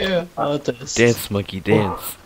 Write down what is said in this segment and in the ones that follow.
Yeah, artist. Dance, monkey, dance.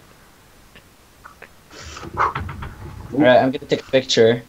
Alright, I'm gonna take a picture.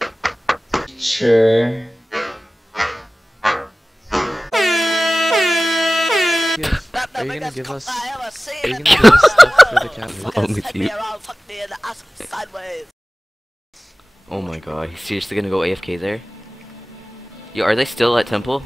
Picture. Are you gonna give us? Are you gonna give us stuff for the cat? What's wrong with you? Oh my god, he's seriously gonna go AFK there? Yo, are they still at temple?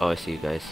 Oh, I see you guys.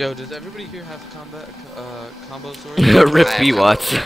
Yo, does everybody here have combat uh combo swords? Rip I have Bwatts.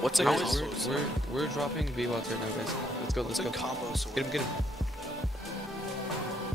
What's a we're, we're, we're, we're dropping Bwatts right now, guys. Let's go, let's What's go. combo sword? Get him, get him.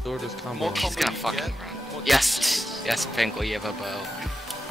Sword is combo. More He's gonna you fucking run. Yes, yes, Penguin, you have a bow.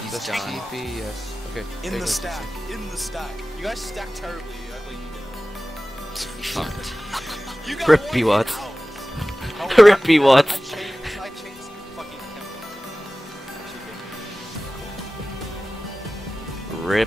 He's That's done. TP, yes. Okay. In the stack. In the stack. You guys stack terribly. I like He fucked. you got Rip one Bwatts. Rip B you.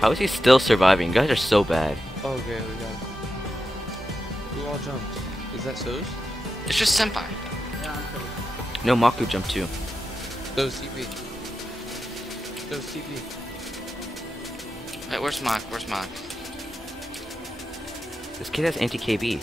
How is he still surviving? You guys are so bad. Oh, okay, we got him. Who all jumped? Is that Soz? It's just Senpai. Yeah, no, Maku jumped too. Those TP. Those TP. Wait, where's Mark? Where's Mark? This kid has anti-KB.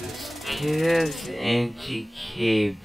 This kid has anti-KB.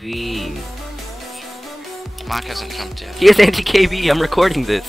Mark hasn't jumped yet. He has anti-KB. I'm recording this.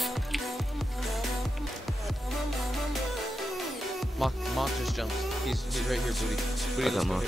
Mock, Mock just jumped. He's, he's right here, Booty. Booty, I let's got go Mock.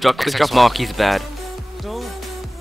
Drop, quick drop XX1. Mock. He's bad. No,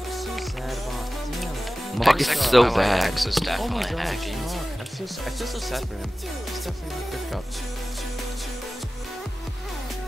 so sad, Mock. Damn. Mock is so YYX bad. is Oh my gosh, hacking. Mock. I feel, so, I feel so sad for him. He's definitely a good drop.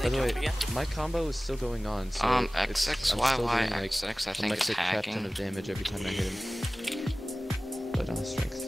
By the way, my combo is still going on, so Um, it's- I'm still doing, like, XXYYXX, I a think is metric crap ton hacking. of damage every time I hit him. But on strength.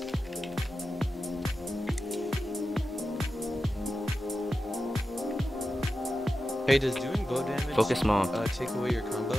Hey, does doing bow damage Focus Mock. uh, take away your combo? I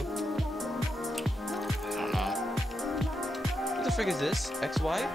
don't know. What the frick is this? XY?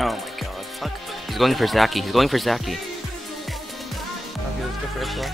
Oh my god. Fuck. He's going for Zaki. He's going for Zaki. Okay, let's go for XY.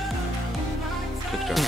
Quick drop.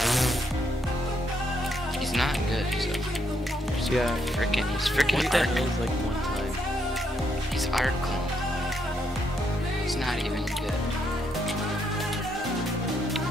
He's not good. He's a Yeah. freaking. He's He freaking did art. those like one time. He's art clone. He's not even good.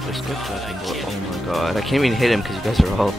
Just quick dropping. but- Oh my god. I can't even hit him because you guys are all.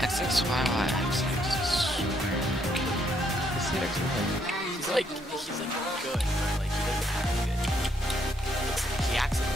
XXYY. Let's hit XY. He's like, he's like good. Like he doesn't act good. He acts like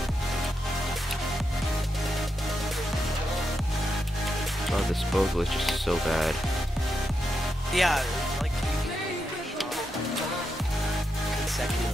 Oh, this Bogle is just so bad. Yeah, like consecutive.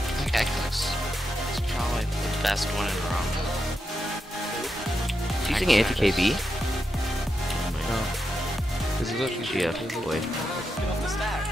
I think XX is probably the best one in Rumble. Is he using anti-KB? Oh my god. Cause look, he's GF, boy. Get off the stack.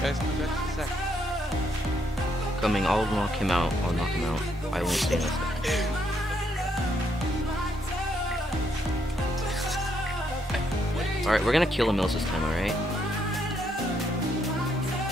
Guys, come back to the stack. Coming, I'll knock him out. I'll knock him out. I won't stay in this. Alright, we're gonna kill the mills this time, alright?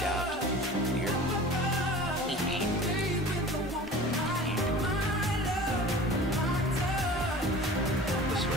Gapped.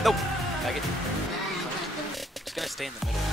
Nope. Back it. Just gonna stay in the middle.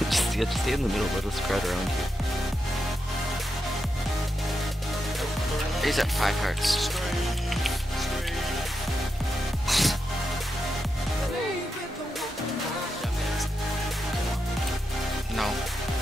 just, yeah, just stay in the middle, let us crowd around you. He's at five hearts. No,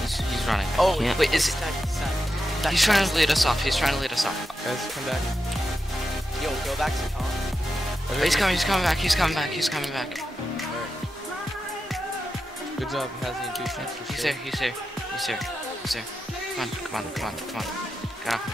he's he's running. Oh, Can't- Wait, is it? stack, stack. Stack, He's trying to lead us off. He's trying to lead us off. Guys, come back. Yo, go back to Tom. Oh, he's coming. He's coming back. He's coming back. He's coming back. Good job, has the intuition for He's sure. there. He's there. He's there. He's there. Come on. Come on. Come on. Come on. Get off.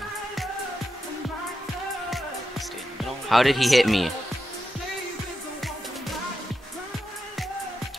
Stay in the middle. How did he hit me?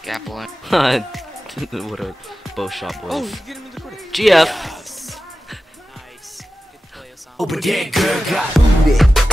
Gap one. what a bow shot, boys. Oh, you get him in the corner. GF! Nice. Good play, Osama. Oh, but that girl got booty.